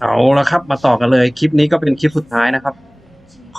เอาละครับ มาต่อกันเลยคลิปนี้ก็เป็นคลิปสุดท้ายนะครับ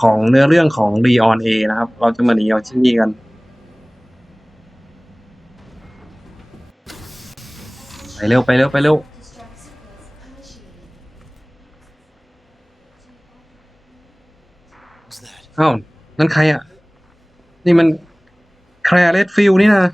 ของเนื้อเรื่องของ r e on A นะครับ เราจะมาหนีเอาที่นี่กัน ไปเร็วไปเร็วไปเร็ว What's that? อ้าวนั่นใครอะ นี่มันแคลร์เรดฟิลนี่นะ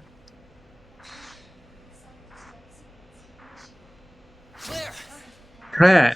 แคร์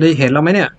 ได้เห็นเราไหมเนี่ย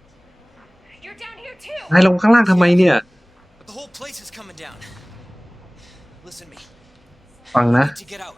You're down here too. นายลงข้างล่างทำไมเนี่ย But the whole place is coming down. Listen to me. ฟังนะ To get out.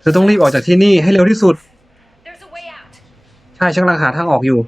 เธอต้องรีบออกจากที่นี่ให้เร็วที่สุด There's a way out. ใช่ช่างลังหาทางออกอยู่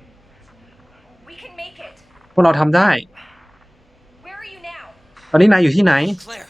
We can make it. พวกเราทำได้ Where are you now? ตอนนี้นายอยู่ที่ไหน Claire,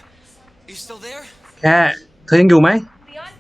you still there? แค่เธอยังอยู่ไหม Leon?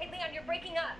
Hey Leon, you're breaking up.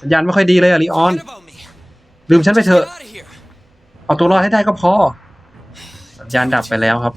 สัญญาณไม่ค่อยดีเลยอะลีออน Forget about me. ลืมฉันไปเถ Get อะ out of here. เอาตัวรอดให้ได้ก็พอ สัญญาณดับไปแล้วครับ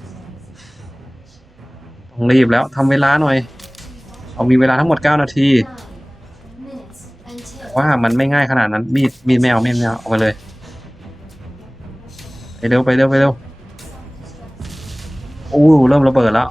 ต้องรีบแล้วทำเวลาหน่อย เอามีเวลาทั้งหมด 9 นาที minutes until ว่ามันไม่ง่ายขนาดนั้น มีด มีดแมวมีดแมวเอาไปเลย ไปเร็ว ไปเร็ว ไปเร็วอู้เริ่มระเบิดแล้ว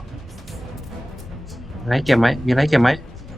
มีอะไรเก็บไหมมีอะไรเก็บไหม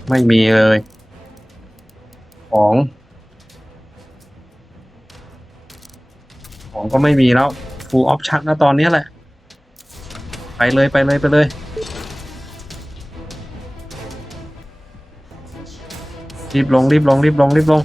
ไม่มีเลย ของ ของก็ไม่มีแล้ว full option แล้วตอนนี้แหละ ไปเลยไปเลยไปเลย รีบลงรีบลงรีบลงรีบลง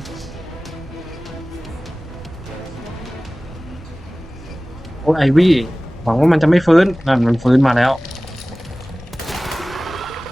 โอ้ไอวี่หวังว่ามันจะไม่ฟื้นนั่นมันฟื้นมาแล้ว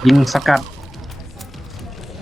ยิงสกัด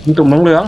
ยิงตุ่มเหลือง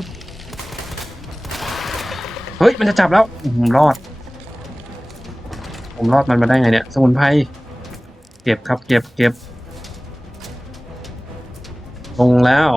เฮ้ย มันจะจับแล้วอื้อหือรอด ผมรอดมันมาได้ไงเนี่ย สมุนไพรเก็บครับ เก็บเก็บลงแล้ว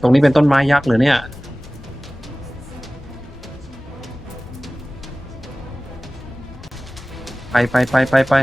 ตรงนี้เป็นต้นไม้ยักษ์หรือเนี่ยไปไปไปไปไป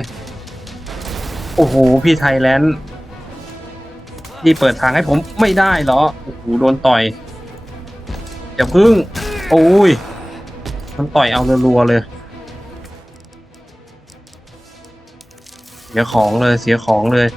โอ้โห พี่ไทยแลนด์พี่เปิดทางให้ผมไม่ได้เหรอ โอ้โห โดนต่อยอย่าพึ่ง โอ้ย มันต่อยเอารัวๆเลย เสียของเลยเสียของเลย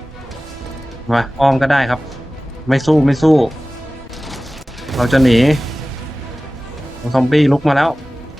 มาอ้อมก็ได้ครับ ไม่สู้ไม่สู้ เราจะหนีซอมบี้ลุกมาแล้ว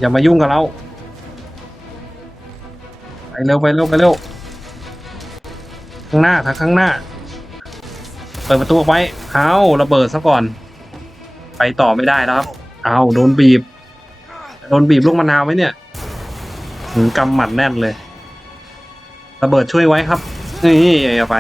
อย่ามายุ่งกับเราไปเร็วไปเร็วไปเร็วข้างหน้าทางข้างหน้า เปิดประตูออกไปเอาระเบิดซะก่อน ไปต่อไม่ได้แล้วครับเอาโดนบีบ โดนบีบลูกมะนาวไว้เนี่ยหืมกำหมัดแน่นเลย ระเบิดช่วยไว้ครับ นี่เอาไป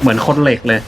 เหมือนคนเหล็กเลย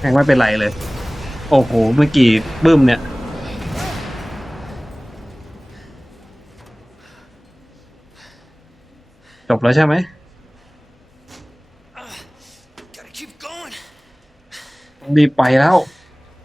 แม่งไม่เป็นไรเลย โอ้โห เมื่อกี้บึ้มเนี่ยจบแล้วใช่ไหม Gotta keep going. ต้องรีบไปแล้ว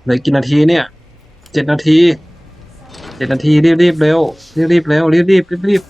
เหลือกี่นาทีเนี่ย เจ็ดนาที เจ็ดนาทีรีบรีบเร็วรีบรีบเร็วรีบรีบรีบรีบ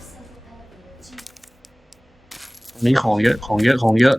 ตรงนี้ของเยอะของเยอะของเยอะ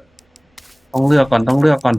ต้องเลือกก่อนต้องเลือกก่อน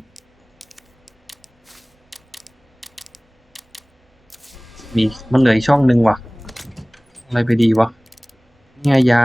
มีมันเหลืออีกช่องหนึ่งว่ะ อะไรไปดีวะนี่ไงยา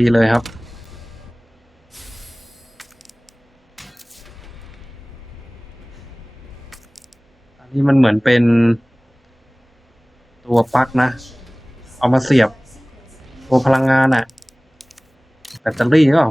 ดีเลยครับอันนี้มันเหมือนเป็น ตัวปลั๊กนะ เอามาเสียบ ตัวพลังงานอะแบตเตอรี่ก็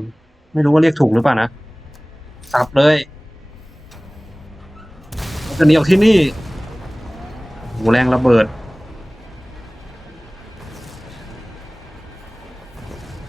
ไม่รู้ว่าเรียกถูกหรือเปล่านะ สับเลยเราจะหนีออกที่นี่หูแรงระเบิด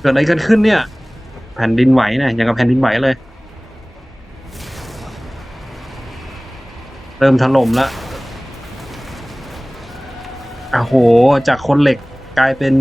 เกิดอะไรกันขึ้นเนี่ย แผ่นดินไหวเนี่ยอย่างกับแผ่นดินไหวเลย เริ่มถล่มแล้ว อะโห จากคนเหล็กกลายเป็น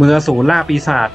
มือสูรล่าปีศาจ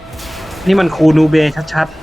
นี่มันคูนูเบชัดๆ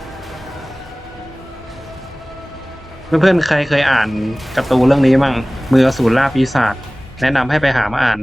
เพื่อนๆ ใครเคยอ่านการ์ตูนเรื่องนี้มั่ง มือสูรล่าปีศาจ แนะนำให้ไปหามาอ่าน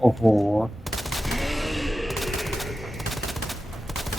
โอ้โห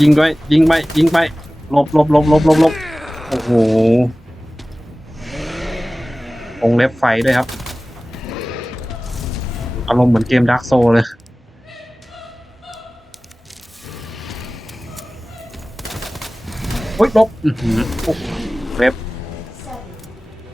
ยิงไปยิงไปยิงไปลบลบลบลบลบลบโอ้โหองเล็บไฟด้วยครับ อารมณ์เหมือนเกมดักโซเลย โอ้ยลบอื้อหือโอ้โหเว็บ Seven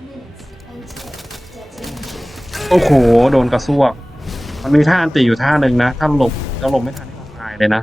minutes until detonation. โอ้โห โดนกระซวก มันมีท่าอันติอยู่ท่าหนึ่งนะ ถ้าหลบจะหลบไม่ทันก็ตายเลยนะ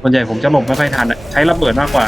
ส่วนใหญ่ผมจะหลบไม่ค่อยทันอะใช้ระเบิดมากกว่า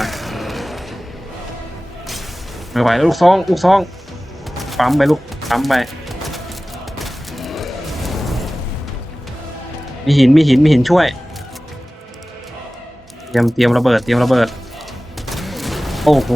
ไม่ไหวแล้วลูกซอง ลูกซอง ปั๊มไปลูก ปั๊มไป มีหินมีหินมีหินช่วย เตรียมเตรียมระเบิดเตรียมระเบิด โอ้โห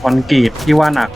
คอนกรีตที่ว่าหนัก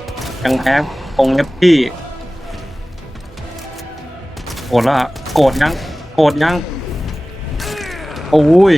ยังแพ้ตรงเล็บที่โกรธแล้วอะโกรธยังโกรธยังโอ้ย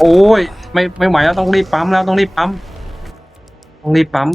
โอ้ยไม่ไม่ไหวแล้วต้องรีบปั๊มแล้วต้องรีบปั๊มต้องรีบปั๊ม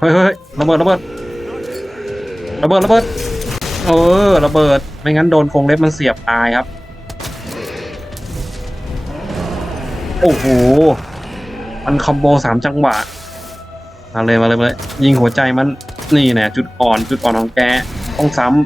เฮ้ยเฮ้ยเฮ้ยระเบิดระเบิดระเบิดระเบิดเออระเบิดไม่งั้นโดนโครงเล็บมันเสียบตายครับ โอ้โหมันคอมโบสามจังหวะมาเลยมาเลยมาเลยยิงหัวใจมันนี่แน่จุดอ่อนจุดอ่อนของแกต้องซ้ำ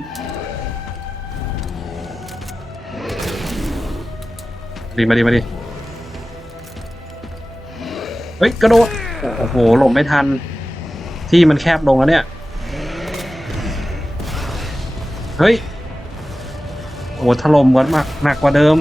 ดีมาดีมาดีเฮ้ยกระโดดโอ้โหหลบไม่ทัน ที่มันแคบลงแล้วเนี่ย เฮ้ย โอ้โหถล่มกันมากหนักกว่าเดิม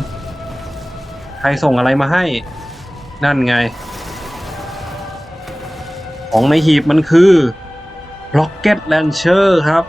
ใครส่งอะไรมาให้ นั่นไง ของในหีบมันคือ Rocket Launcher ครับ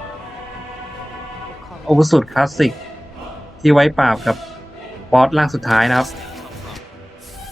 อาวุธสุดคลาสสิก ที่ไว้ปราบกับบอสร่างสุดท้ายนะครับ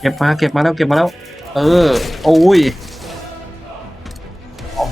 เก็บมาเก็บมาแล้วเก็บมาแล้ว เออ โอ้ย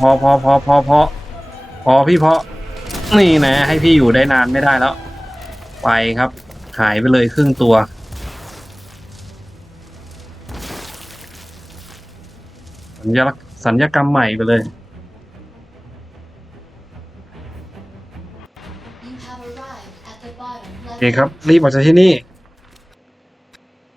พอพอพอพอพอพอพอพี่พอนี่นะ ให้พี่อยู่ได้นานไม่ได้แล้ว ไปครับ หายไปเลยครึ่งตัว สัญลักษณ์สัญญกรรมใหม่ไปเลย You have arrived at the bottom โอเค level. ครับ รีบออกจากที่นี่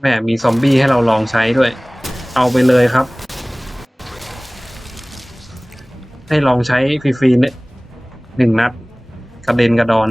แหมมีซอมบี้ให้เราลองใช้ด้วย เอาไปเลยครับ ให้ลองใช้ฟรีๆเนี่ยหนึ่งนัด กระเด็นกระดอน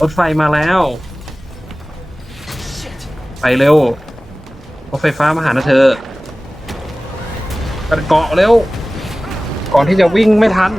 รถไฟมาแล้ว ไปเร็วรถไฟฟ้ามาหานะเธอกระเกาะเร็ว ก่อนที่จะวิ่งไม่ทัน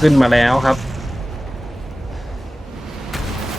ขึ้นมาแล้วครับ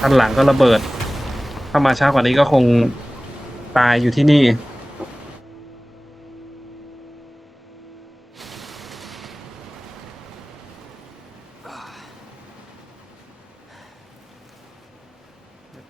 ด้านหลังก็ระเบิด ถ้ามาช้ากว่านี้ก็คง ตายอยู่ที่นี่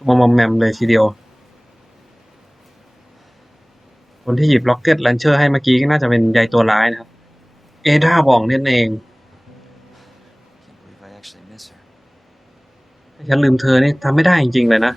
มอมอมแมมเลยทีเดียว คนที่หยิบล็อกเก็ตแลนเชอร์ให้เมื่อกี้ก็น่าจะเป็นยายตัวร้ายนะครับ เอดาบองนั่นเอง Can't believe I actually miss her. ฉันลืมเธอนี่ทำไม่ได้จริงๆเลยนะ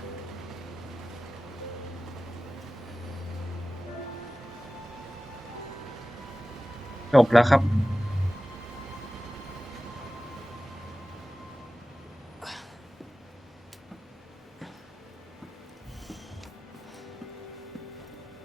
จบแล้วครับ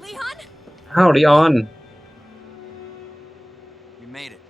Leon? อ้าวลีออน We made it.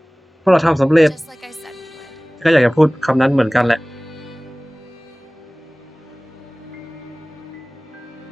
พวกเราทำสำเร็จ Just like I said we would. ก็อยากจะพูดคำนั้นเหมือนกันแหละ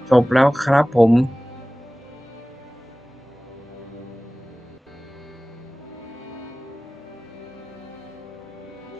จบแล้วครับผม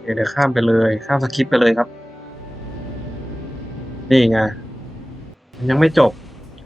เคเดี๋ยวข้ามไปเลย ข้ามสคริปไปเลยครับ นี่ไงมันยังไม่จบ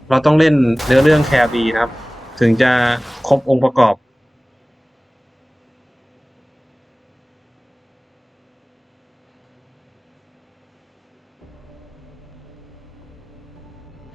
เราต้องเล่นเนื้อเรื่องแคร์บีนะครับ ถึงจะครบองค์ประกอบ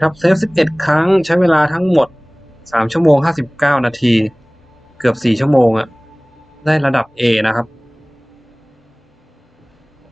ครับเซฟ11ครั้งใช้เวลาทั้งหมด3ชั่วโมง59นาที เกือบ4ชั่วโมงอะได้ระดับ A นะครับ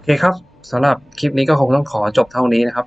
อเคครับสำหรับคลิปนี้ก็คงต้องขอจบเท่านี้นะครับ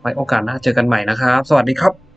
ไว้โอกาสหน้าเจอกันใหม่นะครับ สวัสดีครับ